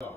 كنت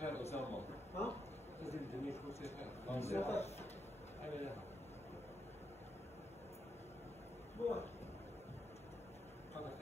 خير اسامه ها؟ لازم الدنيا تكون خير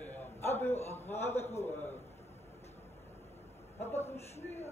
يا عم ابي هذاك هو هبط شوية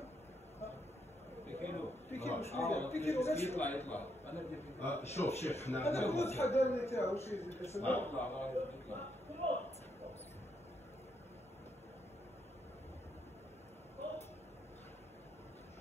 في كيلو في كيلو آه، شوية آه، في كيلو بس يطلع يطلع أنا بدي في كيلو آه، شوف شيخ إحنا هذاك هو تاعو شي آه. يطلع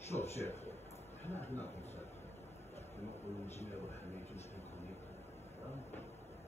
شوف شيخ إحنا عندنا فرصة كما نقولوا الجميع ما يجوز يكون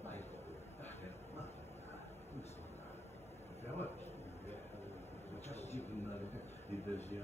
ما يقول. إحنا ما في عواج ما تجيب لنا لي بلجيا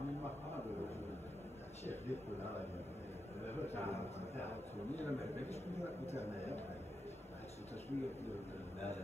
باكيري جاي يكون لنا المقام المقام شيخ يقول هذا أنا ما عجبنيش كنت انايا حسيت شوية لا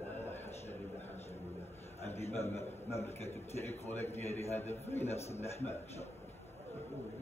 لا حاشا لله حاشا لله عندي مام مام الكاتب تاعي كوليك ديالي هذا في نفس اللحمه شوف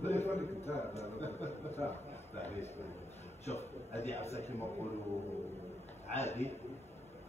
انت انت شوف هذه عرسه كيما نقولوا عادي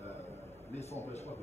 آه، لي سون باش با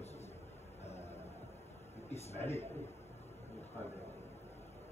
الاسم عليه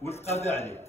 والقضاء عليه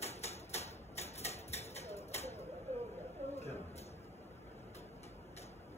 كمل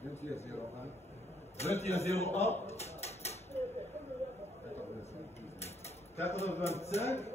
قلت يا زيرو قال 21 01 85 19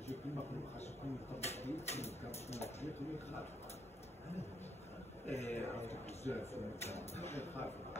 يجي كل مخلوق خاص يكون يطبق فيه كل كان شنو حياته اللي خالف إيه عرفت بزاف والو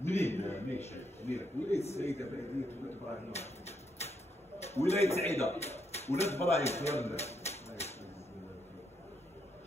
منين منين منين ولاية السيدة بلدية ولاد إبراهيم ولاية سعيدة ولاد إبراهيم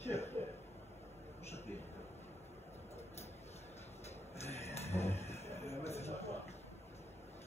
شيخ وش هدير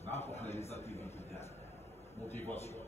نعرفوا إحنا لي زاكتيفيتي تاعنا موتيفاسيون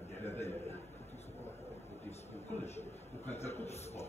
هادي على بالي موتيفاسيون كلش وكان تاكل في السبور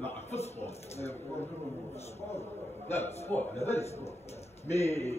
لا في السبور في السبور لا سبور على بالي سبور مي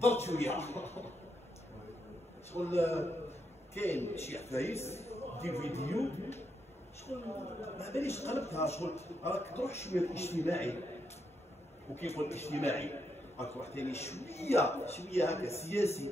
ضربت شوية. شغل كاين شي عفايس دي فيديو. شغل ما باليش قلبتها شغل راك تروح شوية الاجتماعي. وكي يقول اجتماعي راك تروح تاني شوية شوية هكا سياسي.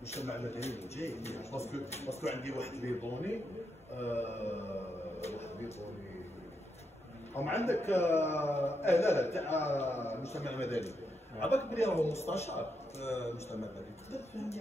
المجتمع المدني. جاي باسكو باسكو عندي واحد بيضوني آه واحد بيضوني هم عندك آه, آه لا لا تاع المجتمع المدني عباك بلي راهو مستشار المجتمع المدني تقدر تفهمني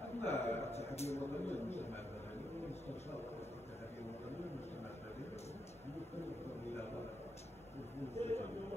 عندنا الاتحاديه الوطنيه للمجتمع المدني والمستشار الاتحاديه الوطنيه للمجتمع المدني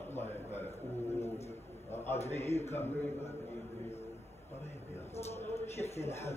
الله يبارك. و اجري كان شيخ فيها حاجة؟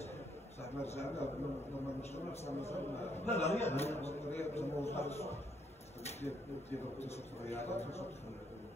صح ما رجعنا لما المجتمع صار مازال لا لا رياضه الرياض ما وضحش كيف كيف تشوف الرياضه تشوف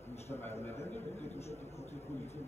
المجتمع المدني وكيف تشوف الكوتي كوليتيف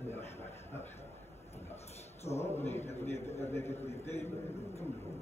أنا راح معك تهرب لي كتولي دائما نكملوا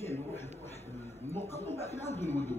كاين واحد واحد النقط كده نعاودو نولدو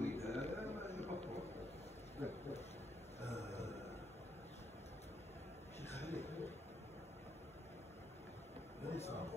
شيخ علي. علي صعب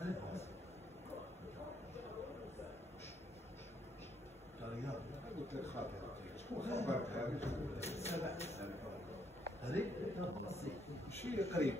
علي صعب رياض قلت لك خاطر شكون خبرك هذه سبع. هذيك شيء قريب.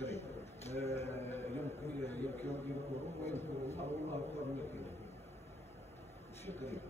قريب. يمكن يمكن ان يكون ويمكن الله والله من شيء قريب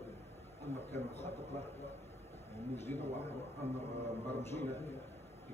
أمر كان مخطط له موجدين أمر مبرمجين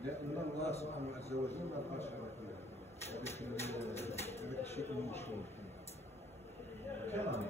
إلى أن الله سبحانه عز وجل ما بقاش هذاك الشيء المشهور كلامي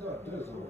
لا دوزو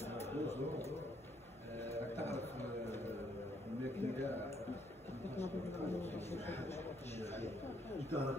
دوزو راك تعرف راك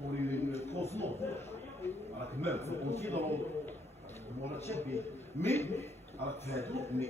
بوري الكوزمو راك مال مولا تشبي مي راك في هادو مي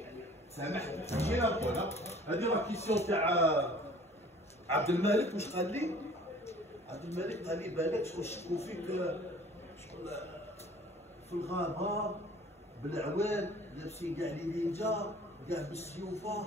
سامحني جينا نقولها هذه راه كيسيون تاع عبد الملك واش قال لي عبد الملك قال لي بالك شكون شكوا فيك شكون في الغابه بالعوان لابسين كاع لي نينجا كاع بالسيوفه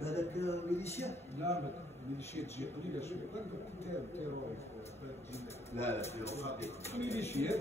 بالك ميليشيا لا ما ميليشيا تجي قليلة شوية. كان تيرور. تيروريست لا لا في خطير ميليشيا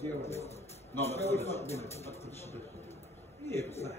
تيروريست نو ما تقدرش إيه بصح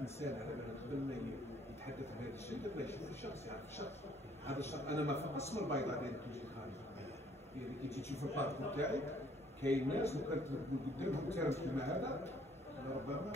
إنسان قبل ما يتحدث بهذا الشيء لازم يشوف الشخص يعرف الشخص. هذا الشخص أنا ما فقص من البيضاء اللي تجي يعني كي تشوف الباركور تاعي كاين ناس لو كانت تقول قدامهم ترى كيما هذا ربما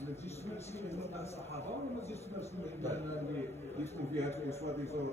ما تجيش تمارس المهنه تاع الصحافة ولا ما تجيش تمارس المهنه اللي يسكن فيها في سوا ديزون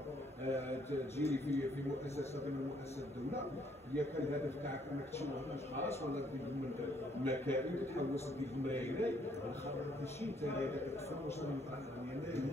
تجيري في في مؤسسة من مؤسسات الدولة هي كان الهدف تاعك إنك تشوف اشخاص ولا تديرهم مكائن تحوس بهم رايلاي الخبر الشيء أنت اذا كتفرج راني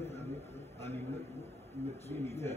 راني راني في مثال.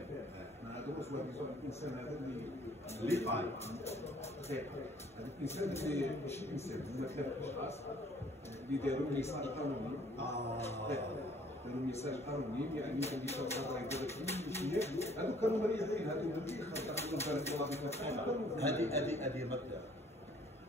ما هذا سوا ديزون الإنسان هذا اللي اللي قال هذا الإنسان اللي ماشي إنسان هما ثلاث أشخاص. اللي داروا ميثاق قانوني آه داروا ميثاق قانوني يعني اللي كان القضاء يدير كل شيء. هذو كانوا مريحين هذو اللي خاطر بالك وظيفه هذه هذه هذه ما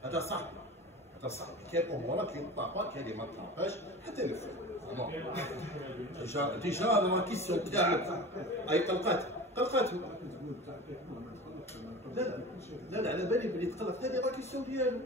هذا صح. هذا صح. كاين امورات اللي طابات هذه ما طاباش حتى الفن. ديجا ديجا راه كيسيون تاعك أي قلقات؟ قلقاته لا لا. لا لا على بالي بلي تقلق هذه راه كيسيون ديالو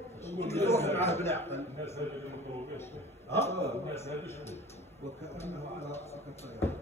يروح معاه بالعقل الناس هذه اللي مطلوباش ها؟ الناس هذه شكون؟ وكأنه على راسك الطياره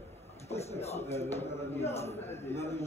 تسال سؤال أنا راني راني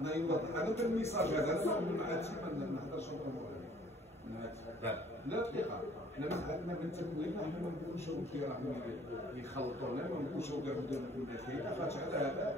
أنا يوضح. أنا كان الميساج هذا أنا ما عادش ما نهضرش في الأمور هذه لا. لا دقيقة. إحنا مثلا من تمويلنا إحنا ما نكونش في راهم ما نكونش كاع كنا شيء خاطر على هذا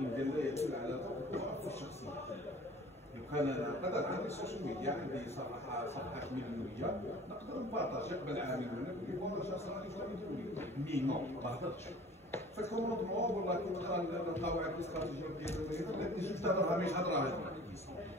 إن دل يدل على الضعف الشخصية. كان نقدر عندي السوشيال ميديا عندي صفحة صفحة مليونية. نقدر ن partager قبل عامين ولا نقول لهم واش صرا لي لي mais non ما هضرتش فال commandement والله كي نقرا القواعد الاستراتيجيه القياديه لا تجي تهضرها مش هضرها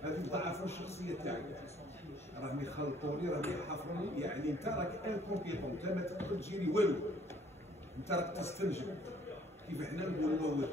هذه ضعف الشخصية تاعك. راهم يخلطوني راهم يحفروني يعني أنت راك incompétent انت ما تقدر ت gérer والو. أنت راك تستنجد كيف إحنا نقولوا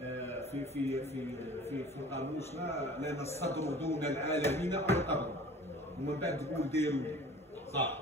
في آه، في في في في في قاموسنا لنا الصدر دون العالمين أو القبر ومن بعد تقول ديروا. صح.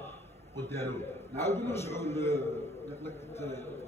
وداروا نعاودوا نرجعوا ل- لك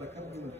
ذكرني من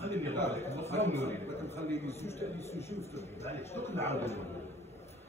خليني لا نقول لك نفهم نوري. لكن خلي لي زوج تاع لي سوجي وفتح معليش دوك نعاودوا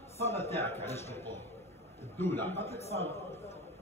الصالة تاعك علاش كتطور الدولة. عطاتك صالة.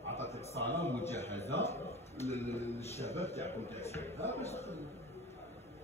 عطاتك صالة مجهزه لل- للشباب تاعكم تاع الشباب. باش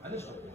علاش غتطور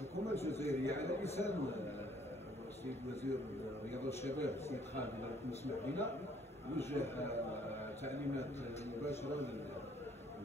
الحكومة الجزائرية على لسان السيد وزير الرياضة والشباب السيد خالد الله يسمح لنا وجه تعليمات مباشرة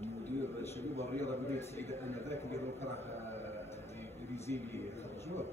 للمدير الشباب والرياضة بمدينة سعيدة آنذاك اللي راه آه، ريزيلي خرجوه.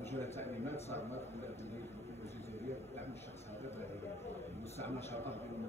وجه تعليمات صارمة في الحكومة الجزائرية دعم الشخص هذا باهي يوسع نشاطه بين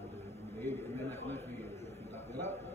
الولايات لأننا إحنا في آه،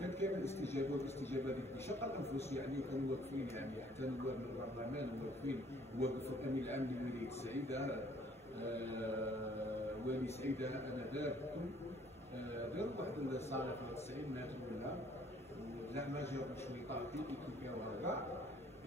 كانت كاينة الاستجابه والاستجابة هذيك بشق الأنفس يعني كانوا واقفين يعني حتى نواب من البرلمان واقفين واقف الأمين العام لولاية سعيدة. آه، والي سعيدة انذاك آه، داروا واحد الصاله في التسعينات ولا زعما جاوا شوية طاقي كيف وهذا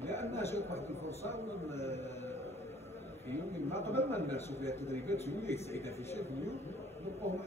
إلى أن جات واحد الفرصة من آه، في يوم ما قبل ما نمارسوا فيها التدريبات في ولايه سعيدة في شيخ اليوم نلقوهم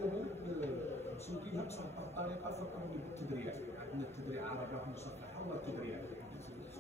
مسؤولينها بصح الطريقة فكروا بالتدريع عندنا التدريع عربه مصطلحه ولا التدريع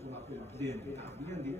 نقول بلان بلان دي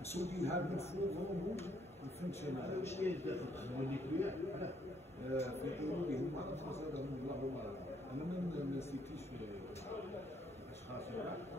مسؤولينها بالفوق هرمون ما فهمتش أنا واش كاين داخل آه، في قلوبهم ما نعرف زادهم اللهم أنا ما نسيتيش هذا.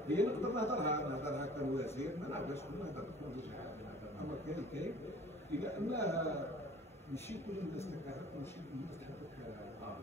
هي نقدر نهضرها نهضرها كوزير ما نعرفش نهضر أما كاين كاين إلى أنها ماشي كل الناس تكرهك ماشي كل الناس آه.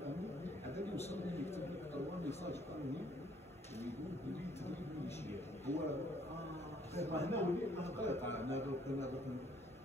فهمني؟ هذا اللي وصل لي يكتب لك هو message قانوني ويقول بلي تدريب ميليشيات هو آه ما هنا ولي غلط أنا دوك أنا دوك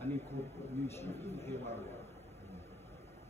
اني نكون ميليشيا في الحوار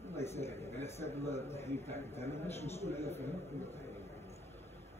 الله يسهل عليك على حساب التحليل تاعك أنا مش مسؤول على فهم كل التحليل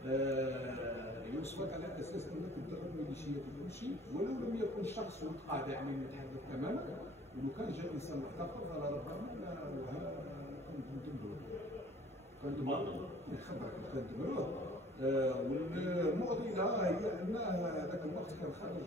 آه، يوصفك على أساس انك تدرب ميليشيات ولو لم يكن الشخص متقاطع من يتحدث امامك ولو كان جاء إنسان محترف فلا ربما لا وها كنت ندبرو كندبرو خبرك كندبروه آه، والمعضله هي ان ذاك الوقت كان خارج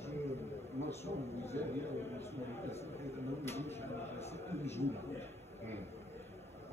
مرسوم وزاري أو مرسوم رئاسي بحيث أنه ما يجوش على الرئاسه المجهوله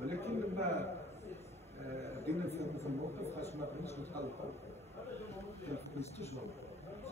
ولكن لما آه، بدينا نفهموا في الموقف خاص ما كناش نتقلقوا كان في ست شهور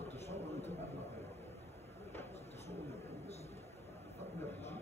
ست شهور. وأنا نتبع الواقع ست شهور ولا كويس فقنا الرجال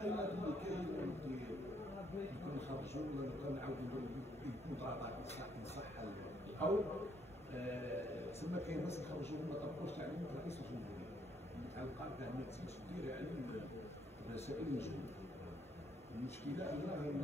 اللي كاين اللي يكون خرجوا ولا نعاودوا يكون ضغط نصح نصح القول تسمى كاين ناس يخرجوا ما طبقوش تعليم رئيس الجمهوريه متعلقه بها ما تزيدش دير ان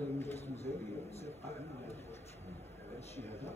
المجلس الوزاري سيبقى عندنا هذا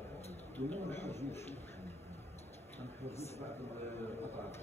بعض الأطراف.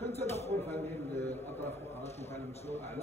كان تدخل في هذه الأطراف الاخرى على مستوى اعلى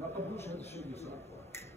ما قبلوش هذا الشيء اللي صار.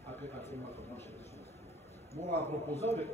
حقيقة ما قبلوش هذا الشيء. مورا بروبوزا لك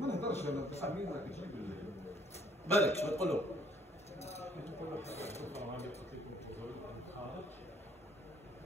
ما نهضرش أنا بصح مين راك تجيب بالك شنو تقول له؟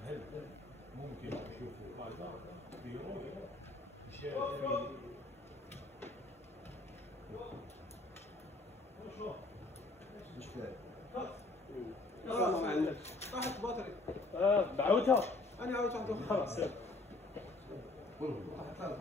هل ممكن نشوفوا بيروح يشارك مش راحت باطري آه دعوتها أنا عاوز واحد خلاص يلا. هذا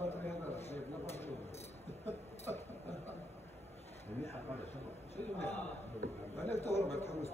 مليحه شنو؟ أنا تو ربع تحوس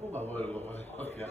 تو والله والله.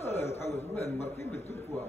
آه تحوس من مركين بالتركوا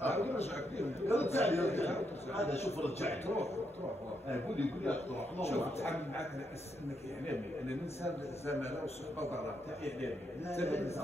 عاود رجعك ليهم رجع لي هذا شوف رجعت تروح تروح. يقول لي يقول لي تروح. شوف نتعامل معك أساس أنك إعلامي. أنا ننسى الزماله والصحبه ضرر تاع إعلامي.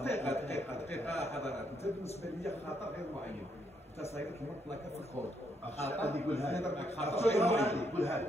دقيقة دقيقة دقيقة حضرات. أنت بالنسبة لي خطأ غير معين. أنت صاير لك مطلقة في الخوض. خطأ؟ شو غير معين. قولها لي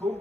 كون.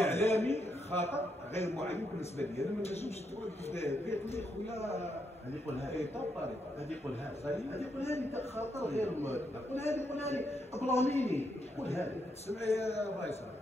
إعلامي خطا غير معين بالنسبة لي أنا ما نجمش تقول لي لي خويا هذه قولها. اي لي طب طريقه هذه قولها. لي صحيح. هذه قولها لي خاطر غير ماكله قولها لي قولها لي. أبراميني. قولها لي. سمعي يا رايسر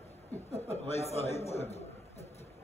رئيس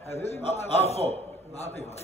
هذه اخو نعطيها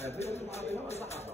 هذه المعطيها الصحافه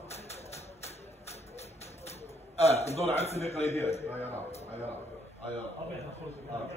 آه ندور على سني قريب ديالك هيا راه هيا راه هيا راه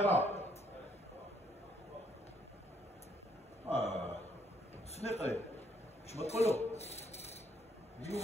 راه آه سني قريب اش ما تقول له اليوم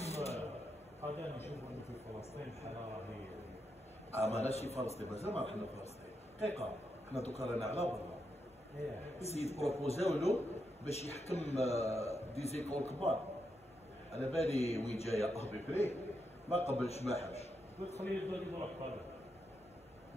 قادر نشوف انه في فلسطين الحراره هي آه ما شي فلسطين مازال ما رحنا فلسطين دقيقه حنا دوكا رانا على برا السيد بروبوزاو له باش يحكم آه، دي زيكول كبار على بالي وين جاية آه بكري ما قبلش ما حبش. قلت خليه يبدا يروح قادر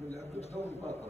من عندك دور الباطل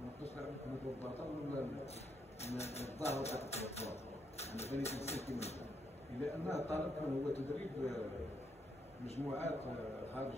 ما نقدرش نعرف كما دور الباطل ولا الظاهر تاع الكره أنا بالي انسان كيما. إلا انه طالب كان هو تدريب آه، مجموعات آه، خارج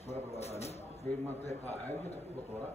الكرة الوطني في منطقة عالية الخطوره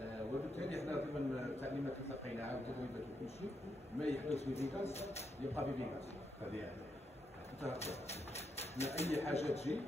آه، وبالتالي إحنا ضمن التعليمات اللي تلقيناها والتدريبات وكل شيء ما يحدث في فيغاس يبقى في فيغاس. انتهى ما أي حاجة تجي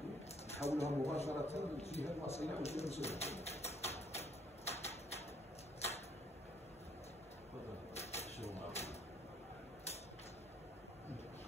نحولها مباشرة للجهه الوصيه أو الجهه المسؤوله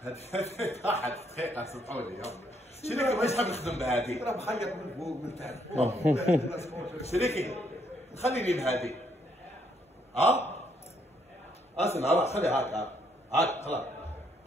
هذه واحد دقيقه سمحوا لي شريكي ما يحب يخدم بهذه راه مخيط من فوق من تحت شريكي خليني بهذه. ها اسن ها خلي هاك هاك هاك خلاص.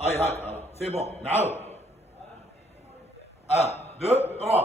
هاي هاك خلاص c'est bon نعاود un deux trois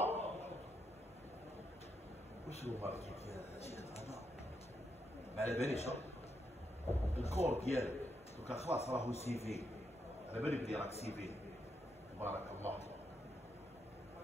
وش هو مالك يا شيخ هذا ما على باليش؟ الكور ديالك دوكا خلاص راهو سي في على بالي بلي راك سي في تبارك الله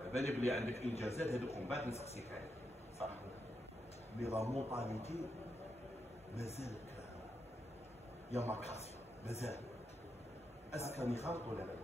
على بالي بلي عندك انجازات هذوك من بعد نسقسيك عليك صح مي لا مونطاليتي مازال يا ماكاسيو مازال اسكن يخلط ولا لا؟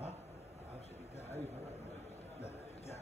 ها؟ عارف كاع عارف لا كاع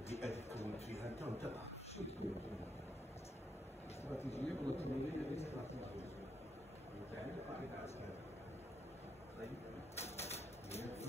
البيئة اللي تكونت فيها انت وانت تعرف شو تكون استراتيجيه ولا استراتيجيه القائد العسكري طيب هي في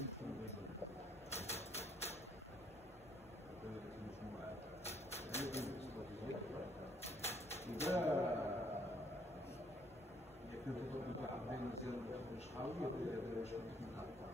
المجموعات يعني إذا إذا كنت تضرب بعض بين مزيان وشحاوي هذا شكون محطة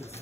مش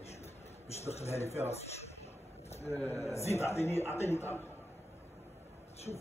مشكلة تدخلها لي في راسي. آه، زيد اعطيني أعطيني طعم. شوف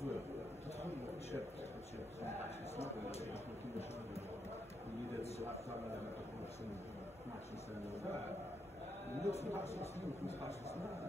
شاب شاب 18 سنه ولا كيما شاب. الوليدات الصغار طالع على 12 سنه 12 سنه ولا ولاد 17 سنه و 15 سنه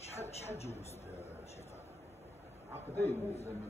شحال شحال جوزت آه، شيخ؟ عقدين من أنا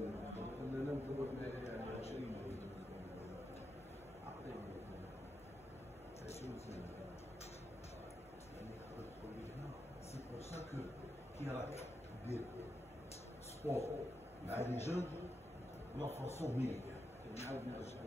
يعني 20 عقدين 20 سنه يعني تقدر تقول لي هنا سي بور سا كو كي راك دير سبور مع لي جون لونفونسون ميليتير نعاود نرجع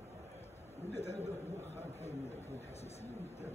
ولات أنا درت مؤخرا كاين كاين حساسية كاين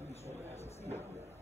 بلي شغل حساسية.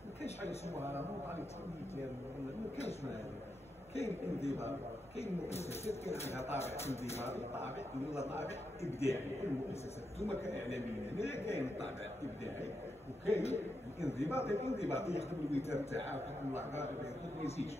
ما كاينش حاجة اسمها راه mentalité ولا ما كاينش من هذا. كاين انضباط كاين مؤسسات كاين عندها طابع انضباطي طابع ولا طابع إبداعي. المؤسسات أنتم كإعلاميين هنا كاين الطابع الابداعي وكاين الانضباط الانضباطي يخدم الوتر تاعها العقارب يخدم ما يزيدش.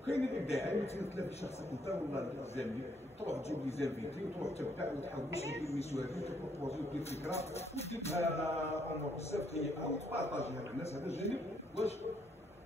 وكاين الابداعي متمثله في شخصك انت ولا الزميل تروح تجيب les invités وتروح تبدع وتحوس ودير émission هذه وت proposer ودير فكرة ودير لها امور بزاف تهيئها وتبارطاجيها مع الناس هذا الجانب واش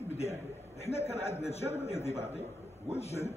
ابداعي إحنا كان عندنا الجانب الانضباطي والجانب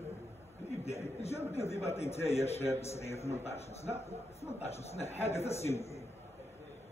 الإبداعي. الجانب الانضباطي انت يا شاب صغير 18 سنة 18 سنة حدث السن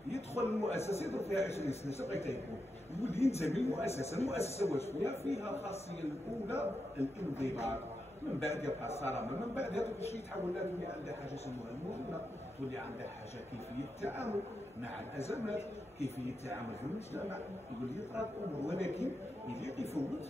يدخل المؤسسة يدخل فيها 20 سنة شنو بغيت يكون؟ يولي ينتمي للمؤسسه المؤسسة واش فيها؟ فيها الخاصيه الأولى الانضباط. من بعد يبقى الصرامة من بعد هذوك الشيء يتحول لها تولي عندها حاجة اسمها المرونه تولي عندها حاجة كيفية التعامل مع الأزمات كيفية التعامل في المجتمع. يقول لي يطرا الأمور ولكن يليق يفوت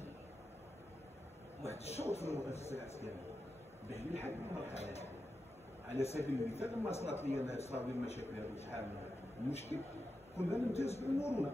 واحد الشوط في المؤسسة العسكرية. باه يلحق المرحله على سبيل المثال لما صارت لي أنا لي المشاكل هذو شحال من مشكل كنا نمتاز بالمرونه.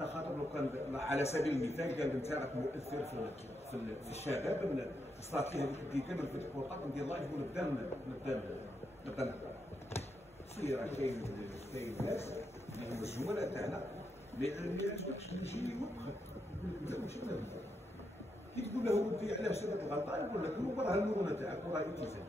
لا خاطر لو كان على سبيل المثال قال انت راك مؤثر في في, الشباب صارت لي هذيك الديكه من فتح ندير live ونبدا نبدا نبدا نهضر. كاين كاين ناس اللي هما الزملاء تاعنا اللي ما يعجبكش يقول لك انت ماشي كي تقول له ودي علاش هذاك الغلطه يقول لك هو راه المرونه تاعك وراه التزام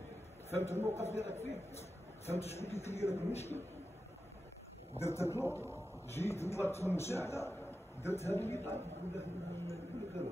فهمت الموقف اللي راك فيه؟ فهمت شكون كيكري لك المشكل؟ درت bloc جيت طلبت المساعدة درت هذا اللي طلب لك دابا.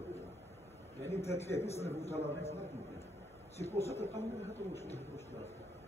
يعني انت 30 سنه في وزاره الرئيس ما تمكن سي بور سا من هذا المشكل هذا المشكل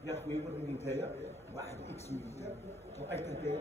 يا خويا وريني نتايا واحد إكس ميليتير لقيت نتايا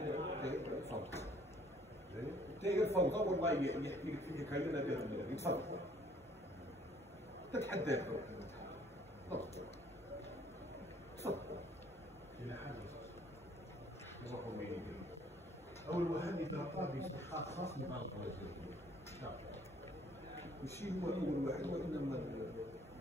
فوضى. نتايا فوضى والله يحكي لك في حكايه أنا داير من تفضل تتحداك تفضل. تفضل. إلى حاجة اول واحد يتعطى بصحه خاص بتاع البرازيل الشيء هو أول واحد وإنما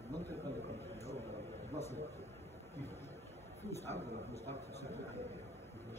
المنطقة اللي كنت فيها البلاصه فيها فلوس عرض ولا فلوس عرض ساعه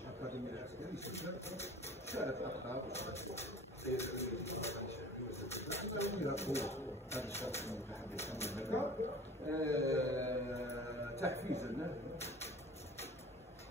الاكاديميه العسكرية شارك شارك اخطاء هذا الشرط المتحدث عن هذا آه، تحفيزا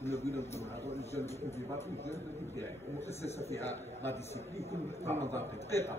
كنا قلنا نكون هذا الجانب الانضباطي والجانب الابداعي المؤسسه فيها لا ديسيبلين كل كل نظام في دقيقه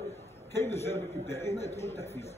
كاين الجانب الابداعي هنا يكون التحفيز.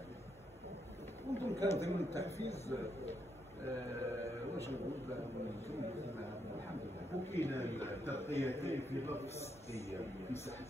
ونظن كان ضمن التحفيز آه، واش نقول؟ الحمد لله. وكاين الترقيتين في نفس الأيام في ساحة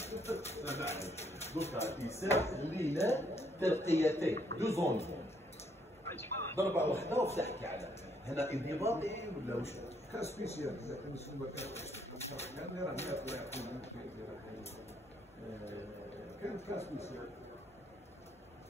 دوكا يساق الليلة ترقيتين دو زون. ضربة واحدة وفتحتي على هنا انضباطي ولا وش كان سبيسيال اذا كان يسمى كان راه آه، كانت كان سبيسيال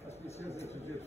كان سبيسيال زي تجي في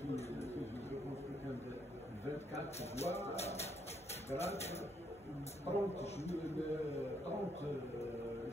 في كان 24 جوا grade 30 ju- 30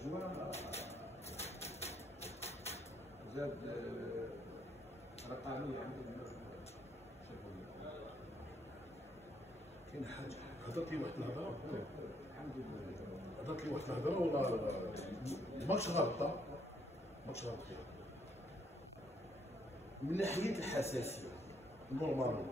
جوا زاد آه، رقميه عندنا كاين حاجة هضرت لي واحد الهضره هضرت لي واحد الهضره ولا ماكش غلطة؟ ماكش غنخير من ناحية الحساسية normalement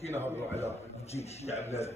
كي نهضروا على الجيش تاع بلاد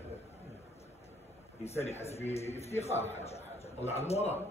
الإنسان يحس بافتخار حاجة حاجة. طلع ال moral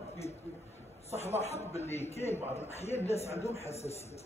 صح لاحظ باللي كاين بعض الأحيان الناس عندهم حساسية.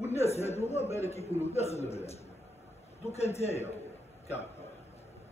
والناس هذوما بالك يكونوا داخل البلاد. دوكا نتايا كا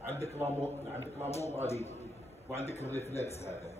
عندك la men- عندك la mentalité وعندك ال réflexe هذا.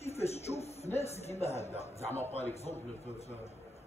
كيفاش تشوف ناس كيما هكذا؟ زعما par exemple في, في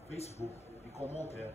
فيسبوك في commentaire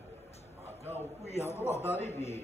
هكا ويهضروا هضاري ب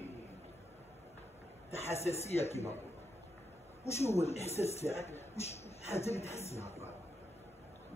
تاع حساسيه كيما. وش هو الإحساس تاعك؟ وش الحاجة اللي تحس بها؟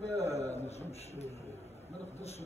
ما نجمش ما نقدرش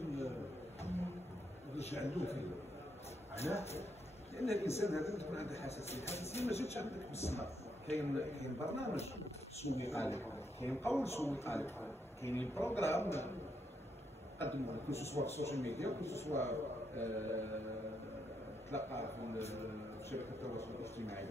نرجع له فيه. علاه لأن الإنسان هذا تكون عنده حساسيه الحساسيه ما جاتش عندك بالسنه كاين كاين برنامج سوق عليك كاين قول سوق عليك كاين programme قدموا لك que ce soit في ال social media que ce soit آه، تلقى في شبكة التواصل الاجتماعي.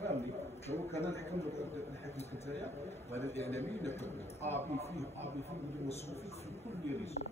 فهمني؟ لو كان نحكم نحكمك انت وهذا الإعلامي نحكمك ابي فيه ابي فيه اللي يوصلوا فيك في كل ريزق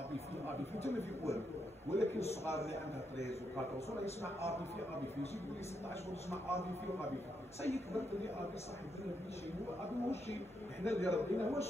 ابي فيه ابي فيه انت ما فيك والو ولكن الصغار اللي عندها 13 و 14 راه يسمع ابي فيه ابي فيه يزيد يولي 16 ولا يسمع ابي فيه وابي فيه سي كبر تقول لي ابي صاحب أنا في شيء هو ابي ماهوش شيء إحنا اللي ربينا هو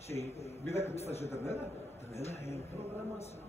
شيء بذاك الطفل درنا له درنا له هي ال programmation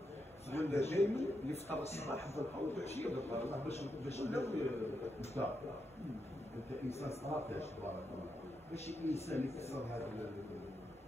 ولا جاي من يفطر الصباح بالقهوه والعشيه بالقهوه باش باش ولاو انت انت انسان استراتيجي تبارك الله. ماشي انسان يكسر هذا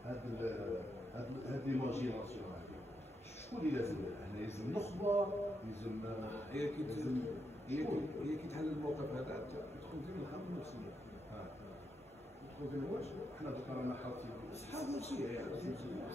هذا هذا هذا l'imagination شكون اللي لازم؟ هنا لازم نخبه لازم هي كي تزم- هي كي تحل الموقف هذا تدخل ديما الحرب النفسية؟ تدخل ديما واش؟ إحنا دوكا رانا حاطين حرب نفسية يعني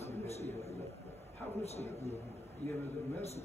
حرب نفسية حرب نفسية. هي مارست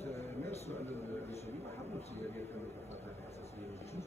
مارسوا على الشبيبه حرب نفسية ديال الفترة الأساسية. شنو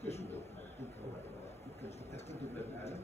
كيف تكتب بلاد العالم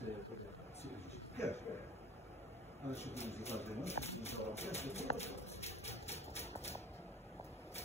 كيف أنا شفت الانتقاد ديالنا كيف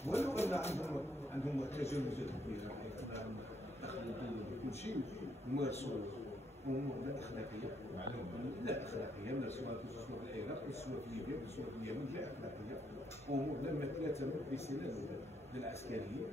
ولو ان عندهم عندهم تجاوزات كبيره حيث انهم دخلوا كل شيء ومارسوا امور لا اخلاقيه لا اخلاقيه مارسوها سواء في العراق سواء في ليبيا سواء في اليمن لا اخلاقيه امور لا لا تمت بسلام للعسكريه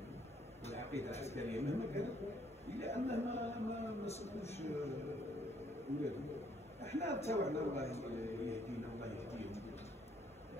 والعقيده العسكريه مهما كانت الا انها ما ما ما صدقوش اولادهم إحنا تاوعنا الله يهدينا الله يهديهم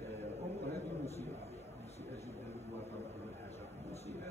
آه، امور هذه مسيئه مسيئه جدا للوطن اول حاجة مسيئه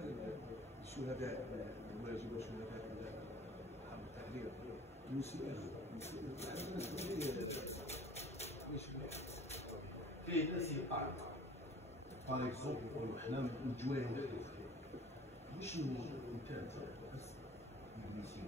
للشهداء الواجب وشهداء حرب التحرير مسيئه مسيئه مش فيه ناس يقع بار اكزومبل يقولوا حنا من جوايه واش انت بس انجليزي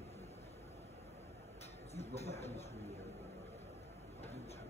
زيد وضح لي شوية زيد شحال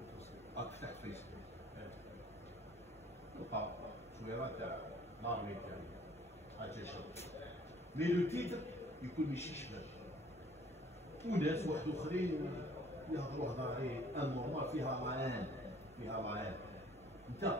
توصل راك فتحت فيسبوك تلقى شويرات تاع الامريكان حاجة شغل مي لو تيتر يكون ماشي شباب وناس واحد اخرين يهضروا هضاري انورمال فيها رعان فيها رعان انت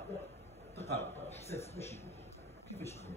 تقرا احساس ماشي كيفاش تخدم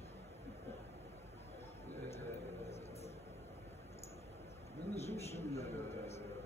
ما نجمش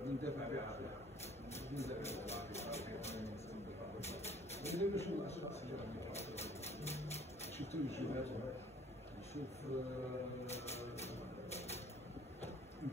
ندافع بعقل وإلا باش الأشخاص اللي راهم يتعاطوا نشوف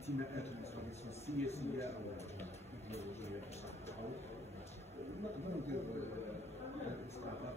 توجهاتهم السياسية أو الإيديولوجية أو نقدر ندير الاستعراض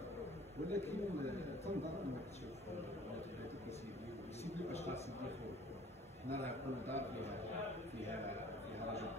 ولكن تنظر أنك تشوف هذيك سيدي سيدي الأشخاص راه كل دار فيها فيها رجل.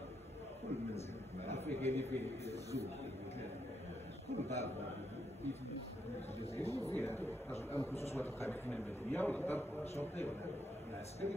كل منزل. فيه كاين فيه الزوج كل دار في الجزائر فيها رجل أو خصوصا تلقى محكمه المدنيه ولا ضرب ولا شرطي ولا ولا عسكري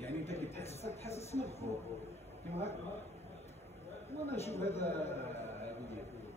يعني انت كي تحسس تحسس من كيما هكا وأنا نشوف هذا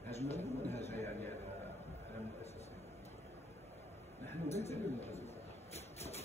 هجمه منهجه يعني على المؤسسه نحن ننتمي للمؤسسه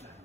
نحن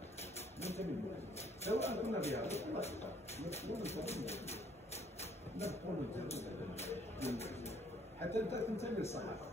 ننتمي للمؤسسه سواء كنا بها ولا نكون ننتمي نكون حتى أنت تنتمي للصحافة.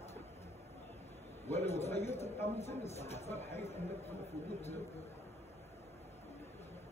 ولو تغير تبقى منتمي للصحافة بحيث أنك تفوت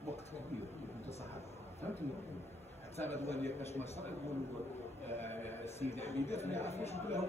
وقت كبير انت صحافة. فهمتني حتى غدوى ديال باش مصر يقولوا آه، سيدي حميدات ما يعرفوش بلا هو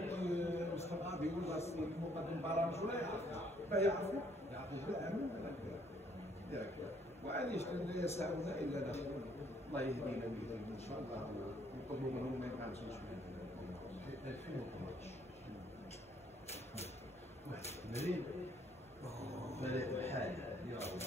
مستغرب يقول له السيد المقدم برامج ولا يعرف. ما يعرفوا يعرفوا بلا عمل ولا وعليش لا يسعنا إلا له الله يهدينا ويهديهم إن شاء الله. منهم ما يفهمش شوية 2012 واحد التمرين فريق الحالي اللي راهو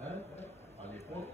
ها على ليبوك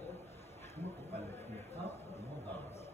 حكمك وقال لك نقاط المدرسة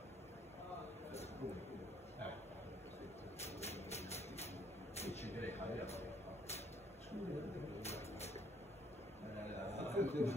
هادشي قريح عليها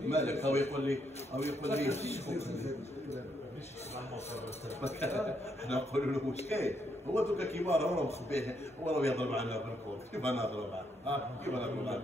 مالك هو يقول لي أو يقول لي إحنا نقولوا له واش كاين هو دوكا كيما راه راه مخبيه هو راه يهضر معنا بالكور كيف نهضروا معاه ها؟ كيف نهضروا معاه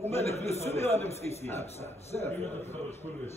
ومالك لو سوري رانا مسيسين بزاف كيما تتخرج كلش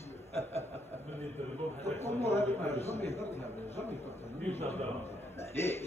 من يدربهم حتى الأمور هذه ما جامي هضرتها جامي هضرتها معليش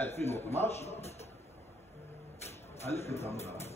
2012 قال لك انت مدرسه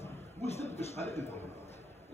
واش درت باش قال لك انت مدرسه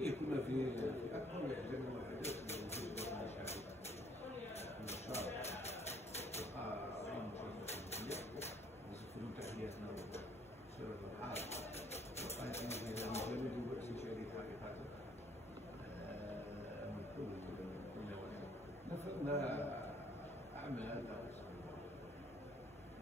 إيه كنا في في أكثر من إعجاب الوحدات من الجزء المشاهد. إن شاء الله. آه، عين مشاهدة وزفروا تحياتنا وسيرة الحال. وقال إن هذا مجرد بأس شديد حقيقة. آه، من كل كل واحد. نفذنا أعمال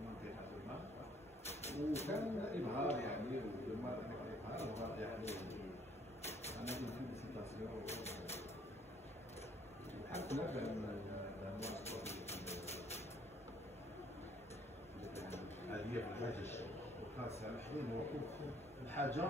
منطقة ما وكان إبهار يعني ولما إبهار إبهار يعني أنا كنت في بأن هذه وكان سامحني موقف الحاجة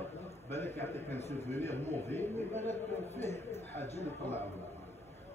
بالك يعطيك ان سوفونير موفي مي بالك فيه حاجة اللي طلع منها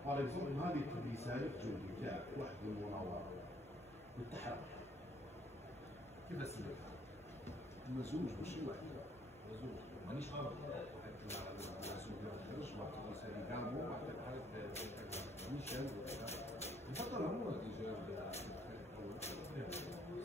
باغ اكزومبل هذه لك جولي تاعك واحد المناوره والتحرك كيف سلك مزوج ماشي واحد مزوج مانيش غلط مزوج واحد كامو واحد مانيش أنا البطل هو ديجا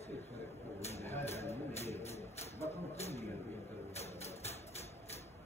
سي الفريق الحاجة هي البطل الثاني اللي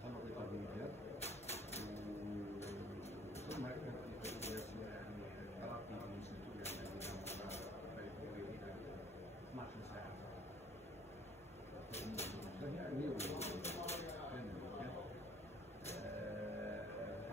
طلب طبيعيات ثم كان في قضية يعني تراقي المسؤولية يعني 12 ساعة يعني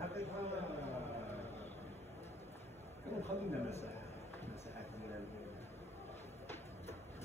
حقيقة كانوا مخلينا مساحة مساحة كبيرة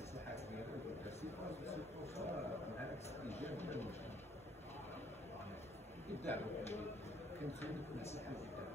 مساحة كبيرة الصفة الصفة مع الاستجابة للمجتمع إبداع كان خلينا مساحة للإبداع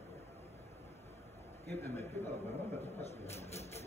كاين أماكن ربما ما تبقاش فيها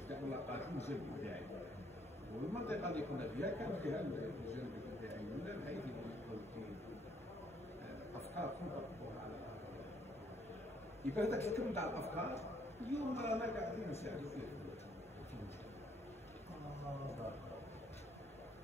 إبداع ولا قاتل والمنطقة اللي كنا فيها كان فيها الجانب الابداعي ولا بحيث يكون في افكار تنطبقوها على الاخرين. يبقى هذاك الكم تاع الافكار اليوم رانا قاعدين نساعدوا فيه.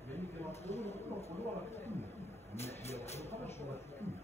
يعني كما نقولوا نقولوا راه تكمل من ناحيه واحدة أخرى راه تكمل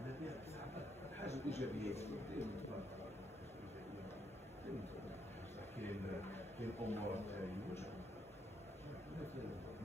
أنا فيها تسعه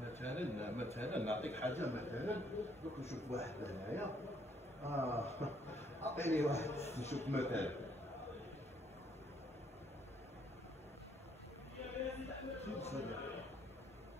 مثلا مثلا نعطيك حاجة مثلا دوك نشوف واحد هنايا آه اعطيني واحد نشوف مثلا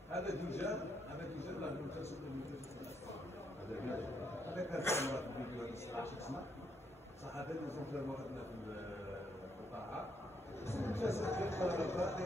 هذا déjà هذا déjà راه ملتزم هذا كاع هذا كان صور الفيديو هذا 16 سنه صح هذا اللي زرت واخذنا في ممتاز باقي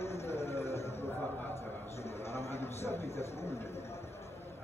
الرفاقات راهم عندي بزاف اللي يكتبوا من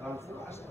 راهم فوق 10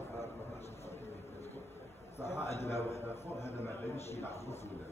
صح عندنا واحد اخر هذا ما باليش فلوس ولا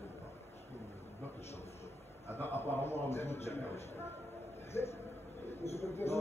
باقي الشرف هذا ابارامون راه ما يعملش كاع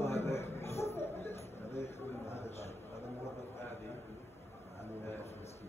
هذا هذا هذا موظف عادي عن مسكين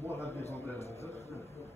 هذا مور هاد ليزومبلير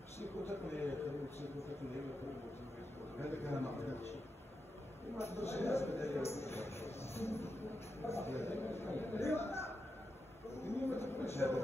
سيكو تقنية يخدموا سيكو تقنية يخدموا هذاك أنا ما قدرتش ما الناس بداية ما تقبلش هذا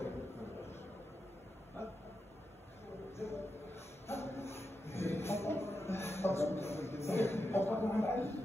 آه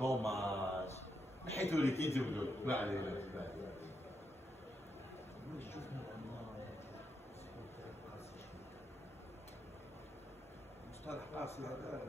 دوماج حيثوا لك انت بدون ما علينا. ما علينا. مصطلح قاسي هذا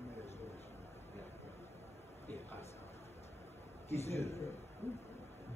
ما يعجبنيش إيه قاسي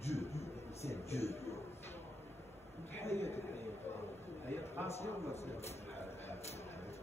Dieu, c'est Dieu. الحياة الحياة الحياة قاسية ولا؟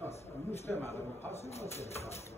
قاسية المجتمع قاسي ولا قاسي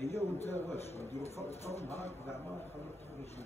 هي وانت واش نديرو فرق نهار زعما خلوك تخرج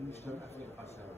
المجتمع فيه القساوة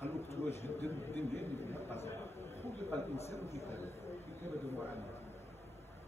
خلوك تواجه الدم الدنيا اللي فيها القساوة خلق الإنسان في كبد في كبد المعاناة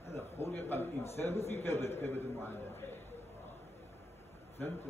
هذا خلق الإنسان في كبد كبد المعاناة فهمت؟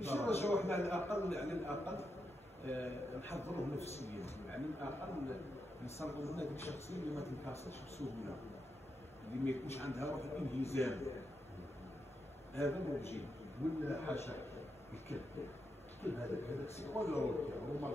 مش نرجعوا إحنا على الأقل على الأقل آه، نحضروه نفسيا. يعني على الأقل نصنعوا لنا ديك الشخصيه اللي ما تنكسرش بسهولة. اللي ما يكونش عندها روح الإنهزام. هذا موجود ولا حاشا الكلب. الكلب هذاك هذاك c'est هو ما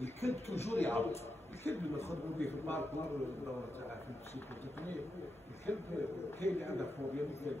الكلب toujours يعض الكلب اللي نخدموا به في ال parcours الدورة تاع في ال psychotechnique الكلب كاين اللي عنده فوبيا من الكلب.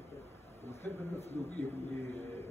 والكلب نمثلوا به باللي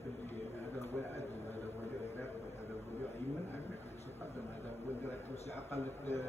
باللي هذا هو العدل هذا هو العراق هذا هو اللي يمنعك يخليكش تقدم؟ هذا هو اللي راح توسع قال لك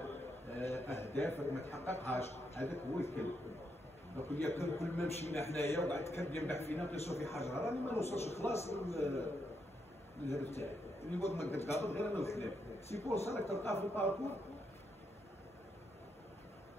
آه، اهدافك ما تحققهاش. هذاك هو الكلب. اللي كان كل ما مشينا حنايا وقعد الكلب يمدح فينا نقيسو في حجره راني ما نوصلش خلاص لل- للهدف تاعي. اللي هو ما قد قابل غير أنا والكلاب c'est pour ça راك تلقاه في ال parcours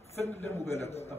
فن لا مبالاه تبقى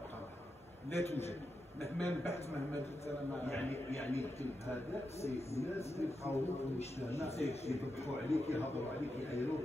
لا توجد مهما نبحث مهما درت أنا ما يعني يعني الكلب هذاك c'est الناس اللي يقاوموا في المجتمع يضحكوا عليك يهضروا عليك يعايروك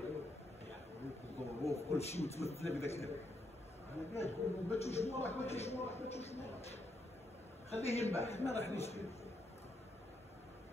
الظروف كل شيء متمثله بذاك الكلب أنا نقول لهم ما تشوش موراك ما تشوش موراك ما تشوش موراك خليه ينبح ما راح نشفي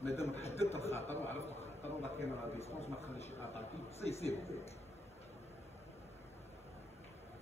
مادام حددت الخطر وعرفت الخطر ولا كاين لا ديسبونس ما تخليش يقاطعك سي سي.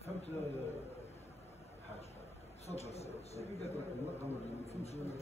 فهمت حاجة تفضل السيدي قالت لك المرقم اللي ما فهمش ولا ما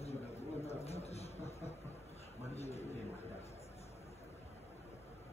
فهمتش مانيش كاين واحد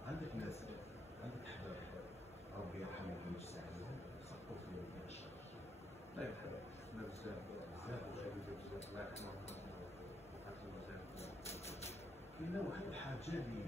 عندك ناس عندك احباب ربي يرحمهم ويجزي عليهم سقطوا في يوم الشر لا يرحم إحنا بزاف بزاف وخليفه بزاف الله يرحمهم كاينة واحد الحاجة اللي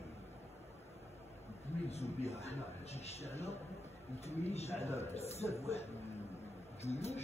نتميزوا بها حنا في الجيش تاعنا نتميز على بزاف واحد الجيوش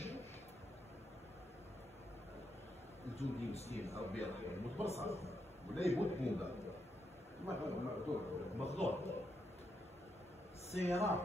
الجندي مسكين ربي يرحمه يموت برصاص ولا يموت بوندا. معذور مخضوع السيارات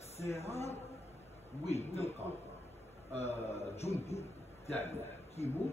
السيارات وين تلقى آه جندي تاعنا. كيموت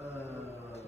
آه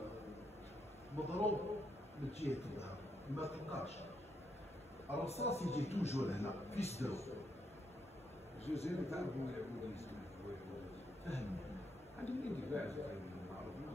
مضروب من جهة الظهر. ما تلقاش. الرصاص يجي توجور هنا في صدره جوزين تعرفوا العبودية فهمني عندهم الاندفاع معروفين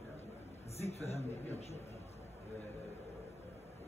زيد فهمني شنو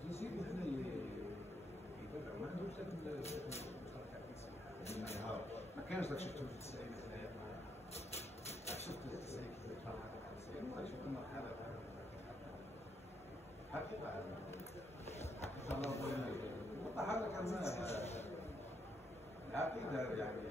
جزيرة هنا يدافعوا ما عندهمش ذاك الإنسانية. ما كانش ذاك شفتو في التسعينات شفت التسعينات كيف ما شفت المرحلة تاع حقيقة حقيقة الله يرضى العقيدة يعني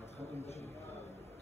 ما تخدمش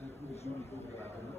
تكون يجوني فوق العقيدة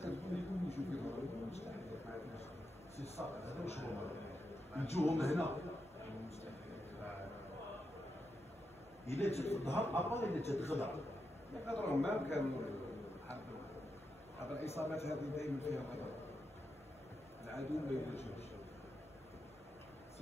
تكون يكون يشوف في مستحيل ما عندناش سي صح هذا واش هو نجوهم هنا الا جات الظهر ابار الا جات غدا قدرهم ما كانوا حرب العصابات هذه دائما فيها قدر العدو ما يواجهش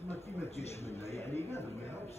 تسمى كي ما تجيش منا يعني قادر ما يهربش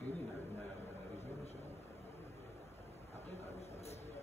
كاينين عندنا رجال مشاهد حقيقة رجال مشاهد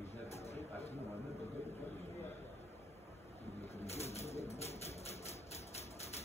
رجال الحقيقة شنو هو أنا بدي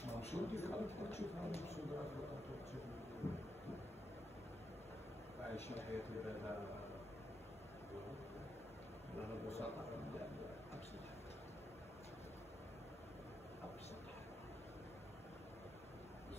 ما هو شو كيف خليك تشوف هذا شو تشوف عايشين حياة هذا هذا البساطة أبسط أبسط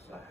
بصح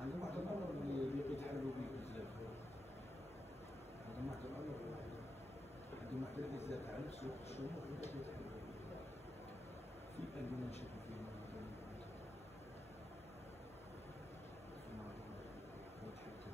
عندهم واحد اللي يتحلوا به بزاف عندهم واحد الامر عندهم واحد العزه تاع نفس الشموع اللي يتحلوا في اللي نشوفوا فيه مثلا في معلومات وتحكي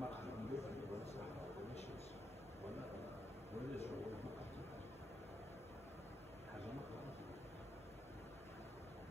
ما حد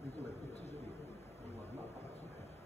يمكن لك بالتجربه والله ما قرأت في حاجة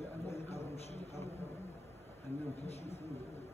لأن يقرروا شيء يقرروا انهم كيشوفوا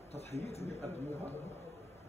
التضحيات اللي قدموها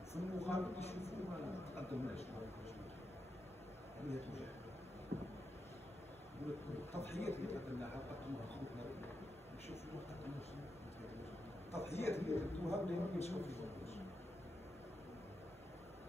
في المقابل يشوفوا ما تقدمناش هذه توجع التضحيات اللي قدمناها قدموها خوتنا نشوفوا ما قدمناش التضحيات اللي قدموها دائما نشوفوا في الفلوس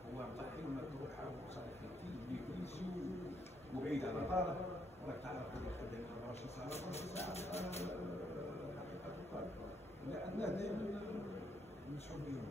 هو مضحي لما تروح وصالح اللي يجي وبعيد على داره وراك تعرف اللي خدام 24 ساعه 24 ساعه لأنه دائما نشوف بهم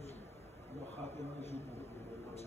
وخاطر يجيبوا خاطر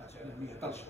على 100 طرش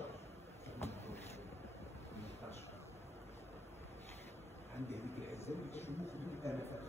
عنده هذيك العزه اللي تشوف بالالافات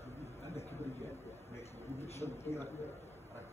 عنده كبرياء ما يقولش راك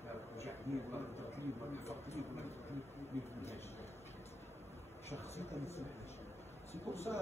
راك وجعتني ولا ضربت لي ولا حفظت لي ولا ما يقولهاش شخصيته ما تسمحلهاش سي بور سا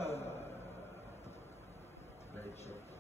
هذه شوف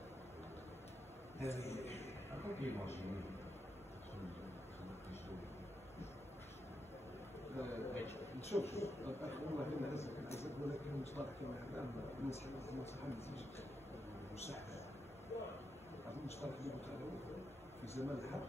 شوف الاخ والله الا عزك العزك ولكن المصطلح كما هذا النصيحه ما تجيش مستحيل هذا المصطلح اللي قلت في زمان الحرب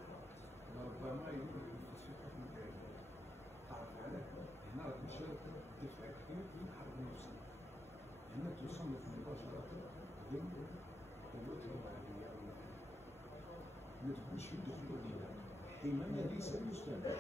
ربما يمكن التصفيق من تعرف عليه هنا راك مش دفاع كثير من الحرب النفسيه هنا تصنف مباشره ضمن قوات الوطنيه ما تقولش يدخلوا لنا حينما ليس مستمر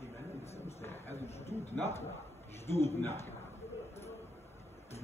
حينما ليس مستمر هذو جدودنا جدودنا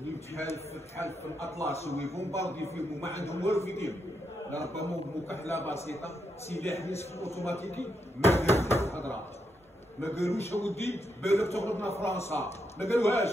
اللي تحالف تحالف في الاطلس ويبومباردي فيهم وما عندهم والو في يديهم ربما مكحله بسيطه سلاح نصف اوتوماتيكي ما قالوش الهضره ما قالوش اودي بالك تغلبنا فرنسا ما قالوهاش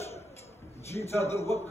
تجي انت دروك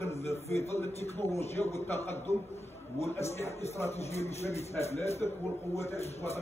في ظل التكنولوجيا والتقدم والأسلحة الاستراتيجية اللي شريتها بلادك والقوات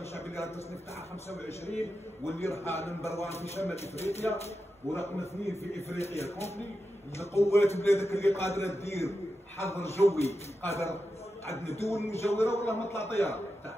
الشعبية اللي راه التصنيف تاعها 25 واللي راها number 1 في شمال إفريقيا ورقم اثنين في إفريقيا complet القوات بلادك اللي قادرة دير حظر جوي قادر عندنا دول مجاورة والله ما طلع طيارة؟ تاع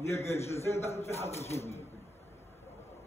اللي قال الجزائر دخلت في حظر جوي.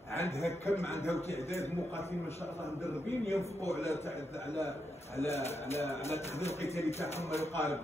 عندها كم؟ عندها تعداد مقاتلين ما شاء الله مدربين ينفقوا على على على على على التحضير القتالي تاعهم ما يقارب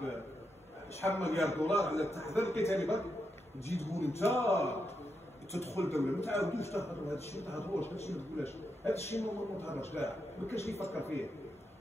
شحال مليار دولار على التحضير القتالي برك تجي تقول انت تدخل دوله ما تعاودوش تهضروا هذا الشيء ما تهضروش هذا الشيء ما تقولهاش. هذا الشيء ما تهضرش كاع ما كاينش اللي يفكر فيه.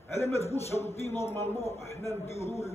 على ما تقولش اودي normalement إحنا نديروا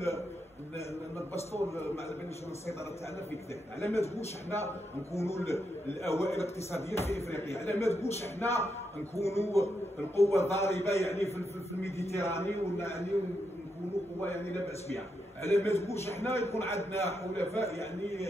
نبسطوا على باليش السيطره تاعنا في كذا. على ما تقولش إحنا نكونوا الأوائل اقتصاديا في إفريقيا. على ما تقولش إحنا نكونوا القوة الضاربة يعني في, الميديتيراني ولا يعني نكونوا قوة يعني لا بأس بها. على ما تقولش إحنا يكون عندنا حلفاء يعني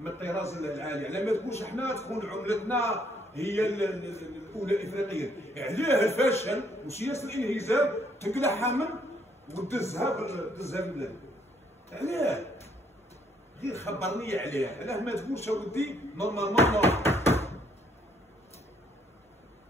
من الطراز العالي. على ما تقولش إحنا تكون عملتنا هي الأولى افريقيا علاه الفشل وسياسه الإنهزام؟ تقلعها من ودزها دزها للبلاد علاه غير خبرني عليه. علاه ما تقولش أودي normalement normal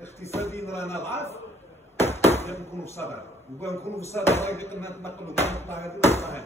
اقتصاديا رانا ضعاف. نكونوا في الصدر وبغا نكونوا في الصدر غادي نتنقلوا من النقطة هذه للنقطه هذه.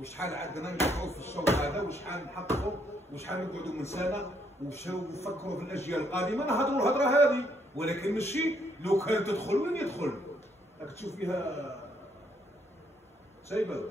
وشحال عندنا نقطعوا في الشوط هذا وشحال نحققوا وشحال نقعدوا من سنة ونفكروا في الأجيال القادمة نهضروا الهضرة هذه. ولكن ماشي لو كان تدخل وين يدخل؟ راك تشوف فيها سايبة.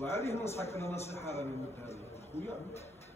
وعليه ننصحك أنا نصيحة راني نمدها خويا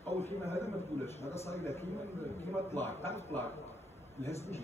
أول كلمه هذا ما تقولهاش هذا صار لك كيما كيما الطلاق. تعرف الطلاق؟ الهزم يجي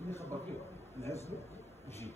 اللي خبر فيه الهزم يجي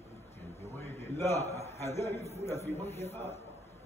لا حذاري تقولها في منطقة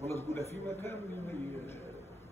ولا تقولها في مكان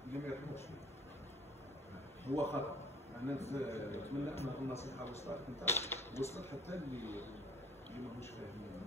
اللي ما يرحموش فيه هو خطأ. أنا نتمنى أن النصيحه وصلت أنت وصلت حتى اللي اللي ماهوش فاهمين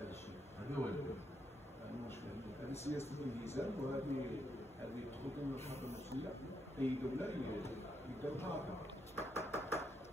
هذا الشيء. هذا هو ماهوش فاهمين. هذه سياسة الانهزام وهذه هذه تخرج من الحرب النفسية. أي دولة يبداوها هكذا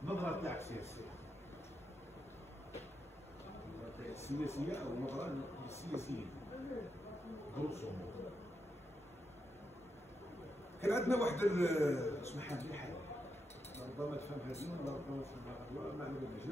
نظرة تاعك سياسية السياسيه أو نظره للسياسيين غروسو كان عندنا واحد اسمح لي حاجة ربما تفهم هذه ولا ربما تفهم هذه. ما على باليش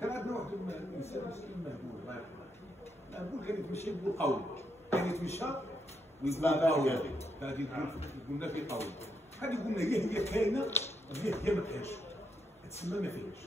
كان عندنا واحد الإنسان مسكين مهبول الله يرحمه. مهبول كان يتمشى يقول قول كان يتمشى ويقول قول هذه تقول قلنا في قول هذه قلنا هي هي كاينة هي هي ما كاينش تسمى ما فيهاش.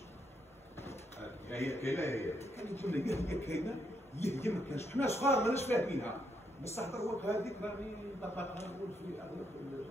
هي كاينة هي. كان يقول لي هي كاينة هي هي ما كانش. حنا صغار ماناش فاهمينها. بصح دروك هذيك راني طبقها نقول في اغلب ال-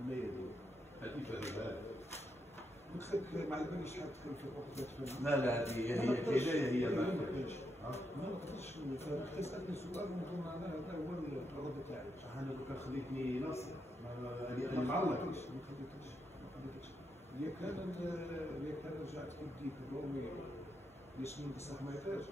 الميادين هذه فهمها نخك ما على شحال تكون في الوقت لا لا هذه هي كاينة هي ما ما كاينش ما نقدرش تسالني سؤال ونقول أنا هذا هو الرد تاعي أنا دوكا خليتني ناصر. ما- هذه أنا ما خليتكش ما خليتكش هي كان هي كان رجعت في الدبلومي يسمون بصح ما يفاش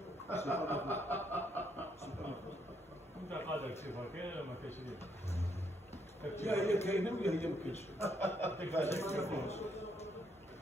انت قادر تشوفها كاين ولا ما كاينش اللي يا هي كاينة ويا هي ما كاينش.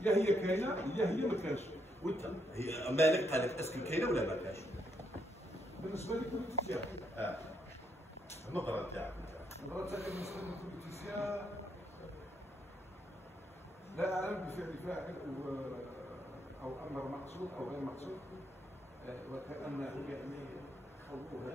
يا هي كاينة يا هي ما كاينش وانت هي مالك قال لك est-ce que كاينة ولا ما كاينش بالنسبة les politiciens آه النظره تاعك انت النظره تاعي بالنسبة les politiciens لا اعلم بفعل فاعل أو أو أمر مقصود أو غير مقصود. آه، وكانه يعني خوفوها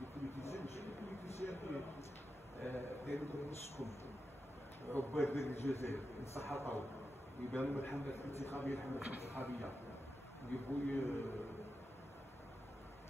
البوليتيسيان ماشي البوليتيسيان اللي كانوا نسكن عباد الجزائر انسحقوا. يبانوا من الحملات الانتخابية الحملات الانتخابية. يبغوا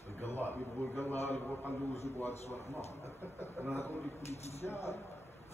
القلاب يبغوا القلال يبغوا يقلوز يبغوا هاد الصوالح. ما أنا هضروا لي بوليتيسيان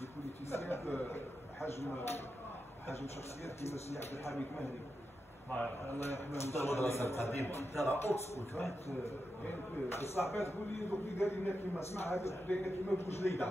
لي بوليتيسيان بحجم بحجم شخصيات كيما سي عبد الحميد مهدي. الله يرحمه. انت المدرسة القديمه انت راه اوت سكول بات تقول لي دوك اللي دايرين كيما سمع هذا دايرين كيما بوجليده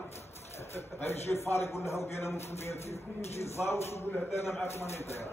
غادي يجي الفار يقول لها ودي أنا ممكن داير فيكم يجي الزار ويقول لها أنا معكم راني طاير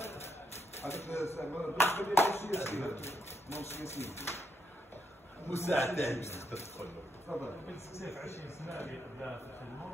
هذاك بالنسبة لي ماشي سياسيين مو سياسيين مساعد تاعي باش تقدر تدخل له تفضل. بالنسبة في 20 سنة اللي قبلها في الخدمة.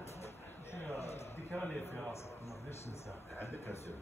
شنو الذكرى اللي في راسك ما تقدرش تنساها عندك رسم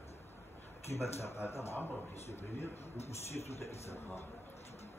كيما انت قاعدة معمر بلي وسيرتو تاع إنسان خاطر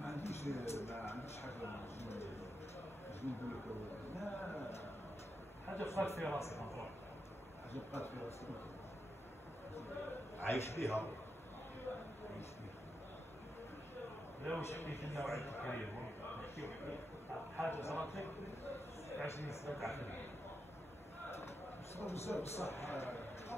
ما عنديش ما عنديش حاجة شنو نقول لك لا. حاجة بقات في راسك مطروح حاجة بقات في راسي. عايش بها عايش فيها. لا واش عندك لنا وعد الكارير نحكيو حاجة صارت لك؟ في 20 سنه تاع صرا بزاف بصح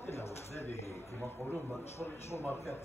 لا وحدادي كيما نقولوا شغل شغل ماركات.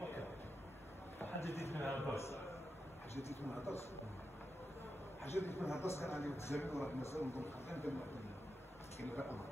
أوكي حاجة ديت منها الباس حاجة ديت منها درس حاجة ديت منها درس كان عندي الزمن وراه مازال نظن خدام كان كاين غير أمر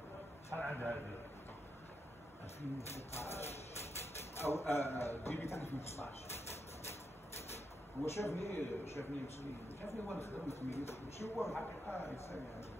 شحال عندها هذه؟ 2016 أو ديبي تاع 2016 هو شافني شافني شافني وأنا خدام التمييز ماشي هو الحقيقة إنسان يعني.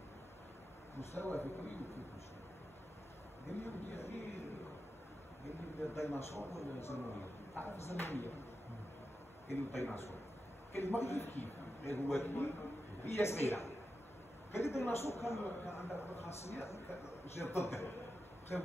مستوى فكري وفي كل شيء قال لي ودي أخي قال لي الديناصور ولا الزمنيه تعرف الزمنيه قال لي الديناصور قال لي ما كيف غير هو كبير هي صغيره قال لي الديناصور كان عندها بعض الخاصيات جات ضده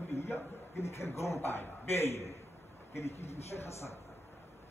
لي هي قال لي كان كرون طاي باين قال لي كي يجي مشى خسر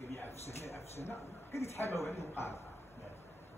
قال لي عفس هنا عفس هنا قال لي تحاموا عليه وقال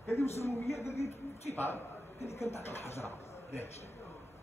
قال لي والزموميه قال لي تيطال قال لي كان تحت الحجره قال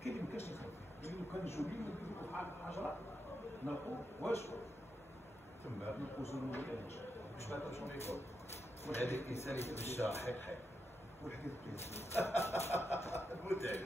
لي ما كانش لي لو كان جولين نديروا حال الحجره نلقوا واش؟ تما نلقوا زموميه مش هذا شنو يقول هذاك الإنسان يتمشى حيك حيك والحديث بليس متعب.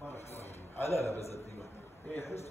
بارك الله آه لا لا مازال دي واحد إيه حرصت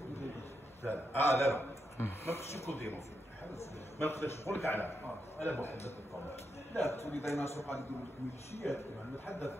لا لا. آه لا لا. ما نكون ديناصور حرصت ما نقدرش نقول لك على. آه. أنا محدد الطمع لا تولي ديناصور قاعد يديروا لك ميليشيات كما نتحدث.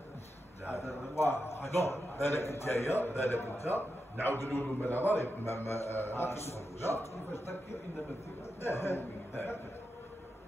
هذا واحد نو بالك انت يا بالك انت نعاود نقولوا من نظري ما ما ما تذكر؟ انما آه.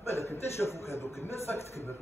بالك أنت شافوك هذوك الناس راك تكبر.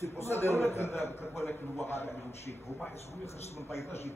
سي بور سا لك ولكن هو غالي عليهم شيء هما حسبوا لي خرجت من البيضاء جيت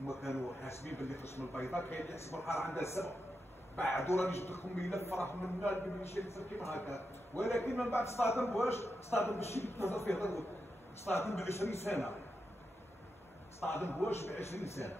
هما كانوا حاسبين باللي خرجت من البيضاء كاين اللي يحسبوا الحارة عندها سبع. بعدوا راني جبت لكم ملف فرح من النار اللي كيما هكا. ولكن من بعد اصطدم بواش اصطدم بالشيء اللي تنهضر فيه اصطدم ب 20 سنة. اصطدم بواش ب 20 سنة.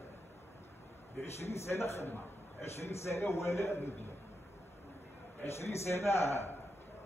ب 20 سنة خدمة. 20 سنة ولاء للبلاد 20 سنة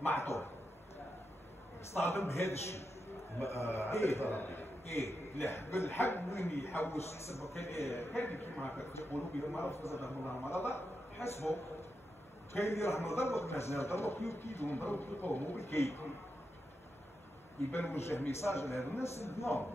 معطوه اصطدم بهذا الشيء. آه، ضرر. إيه. لا بالحق وين يحوس حسب. كان كان كيما هكا يقولوا بهم مرض فزادهم الله مرضا حسبوا. كاين اللي راه مرضى وقت ما زاد ضربوا كيدهم ضربوا كيقوموا بالكيد يبان وجه ميساج لهذ الناس نورم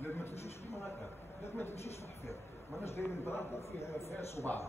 بلاد ما تمشيش كيما هكا بلاد ما تمشيش في الحفاظ ماناش دايرين ضربوا فيها فاس وبعض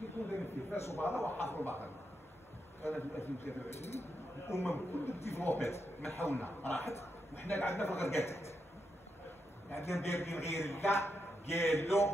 كي يكون دايرين فيه فاس وبعض وحافروا بعضنا سنه 2023 الامم كل ديفلوبات من حولنا راحت وحنا قعدنا في الغرقات تحت قعدنا مدابين غير لا قالوا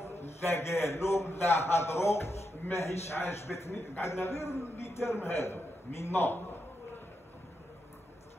لا قالوا لا هضروا ماهيش عاجبتني قعدنا غير لي تيرم هذا من نو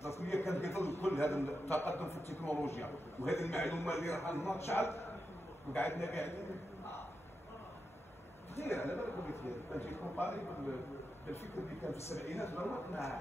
هي كانت قتل كل هذا التقدم في التكنولوجيا وهذه المعلومة اللي راح نشعل وقعدنا قاعدين غير على بالك لك كان جيت comparer بالفكر اللي كان في السبعينات غرقنا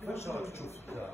كيفاش راك تشوف انت؟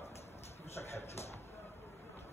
كيفاش راك تشوف؟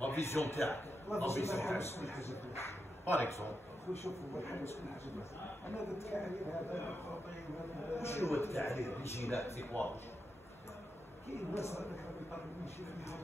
la vision تاعك la vision تاعك par exemple خويا شوف هو الحدث كل حاجة أنا هذا التكاليف هذا واش هو التعليل الجينات في كواش كاين ناس هذاك يطلبوا شي في حاجة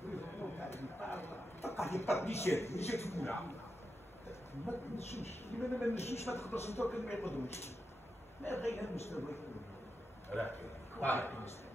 فين تلقاه؟ تلقاه يبقى نيشات نيشات كلها ما تنجمش لماذا ما نجمش ما تقدرش انت ما يقدروش ما غير المستوى. راك طارق المستوى.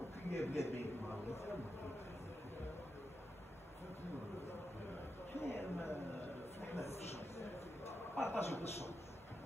وكل بلاد بين المعاونات حنا ما إحنا في الشر بارطاجيو بالشر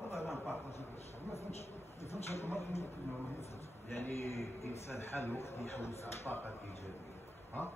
والله ما نبارطاجيو بالشر ما فهمتش ما فهمتش هذا المرض ما فهمتش يعني الانسان حال الوقت يحوس على الطاقه الايجابيه ها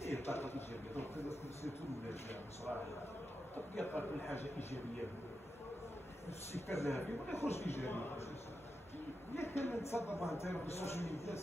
إيه الطاقه الايجابيه donc surtout الولاد بصراحه تبقى كل حاجة إيجابية. السكر ذهبي ولا يخرج إيجابي؟ يا كان تصدق انت في ال social media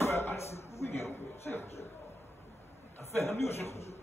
الواقع وين يروح؟ شنو يخرج؟ فهمني واش يخرج؟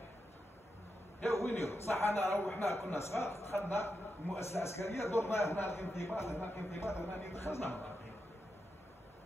يا وين يروح؟ صح أنا راهو حنا كنا صغار دخلنا المؤسسه العسكريه درنا هنا الانضباط هنا الانضباط هنا اللي دخلنا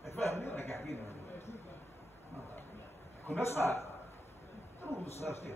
من فاهمني؟ راه قاعدين كنا صغار. تروحوا صغار شتي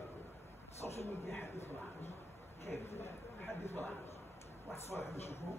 ال social media حدث بالعرض كيف؟ حدث بالعرض واحد الصوالح نشوفوه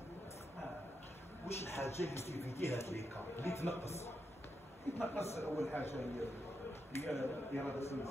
واش الحاجة اللي تيفيديها تريكا اللي تنقص؟ يتنقص أول حاجة هي هي الاراده السياسيه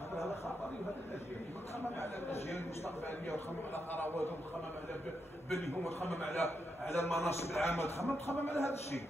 خاطر هذا خطر وهذا الاجيال تخمم على الاجيال المستقبليه وتخمم على ثرواتهم وتخمم على بنيهم وتخمم على على المناصب العامة. تخمم تخمم على هذا الشيء.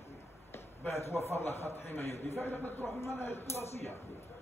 باه توفر له خط حماية دفاع. الا بدك تروح للمناهج الدراسية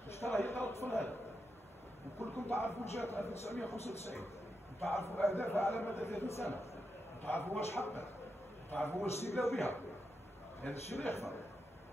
واش ترى هي يقرأ الطفل هذا. وكلكم تعرفوا جات 1995 وتعرفوا اهدافها على مدى 30 سنة. وتعرفوا واش حقق وتعرفوا واش استبلاو بها. هذا الشيء لا يخفى.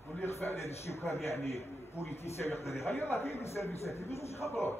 واللي يخفى على هذا الشيء وكان يعني بوليتيسيان يقدر يغير راه كاين دي سيرفيسات يدوزوا باش يخبروه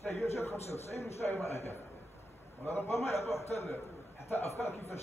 حتى هي جات 95 واش هي اهداف ولا ربما يعطوا حتى حتى افكار كيفاش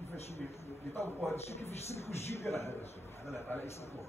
كيفاش يطبقوا هذا الشيء كيفاش يسلكوا الجيل ديال هذا الشيء هذا اللي عطى يسلكوه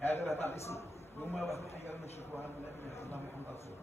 هذا اللي عطى يسلكوه هما واحد الحياة من لا اله الا الله محمد رسول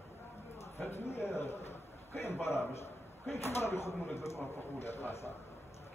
فهمتني كاين برامج كاين كيما راهم يخدموا لك بالبروتوكولات خاصه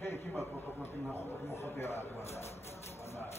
كاين كيما البروتوكول كيما المخدرات ولا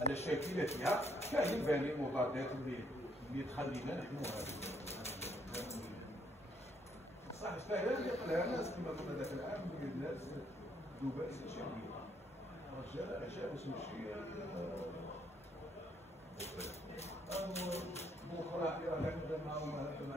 على شاكلتها كاين المضادات اللي اللي تخلينا نحموا هذه صح تستاهل اللي قالها ناس كما قلنا ذاك العام من الناس دبي شديد رجاء جاء اسم الشيء بكره يا لك ما هو ما لك ما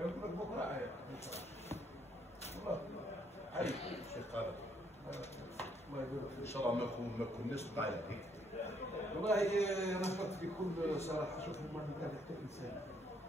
يقول لك بكره عيا والله عليك شي قادر الله يبارك إن شاء الله ما كناش عليك والله أنا فكرت بكل صراحة شوف ما نكاد حتى إنسان.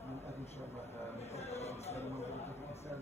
من إن شاء الله من الانسان ومن الانسان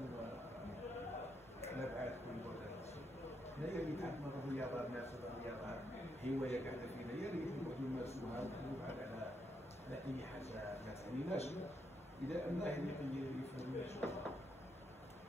والابعاد كل هذا الشيء هي اللي الرياضة الناس الرياضة. هوايه قاعدة فينا. اللي يمكن نمارسوها ونبعد على على اي حاجة ما تعنيناش إذا الله. اللي يفهم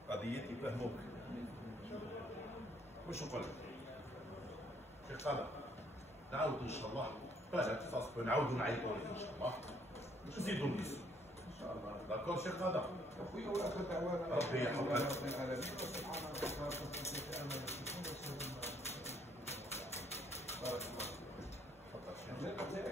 قضيه يفهموك واش نقول لك شي قادر نعاود إن شاء الله. بلا تصاصب نعاودوا نعيطوا لك إن شاء الله. نزيدوا نقيسوا إن شاء الله. داكور شي قادر اخويا واخر دعوانا ربي يحفظك. بارك الله لا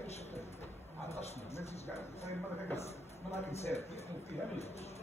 عطشنا ما نسيش كاع كاع من هاك نسال فيها ما